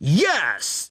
Yes!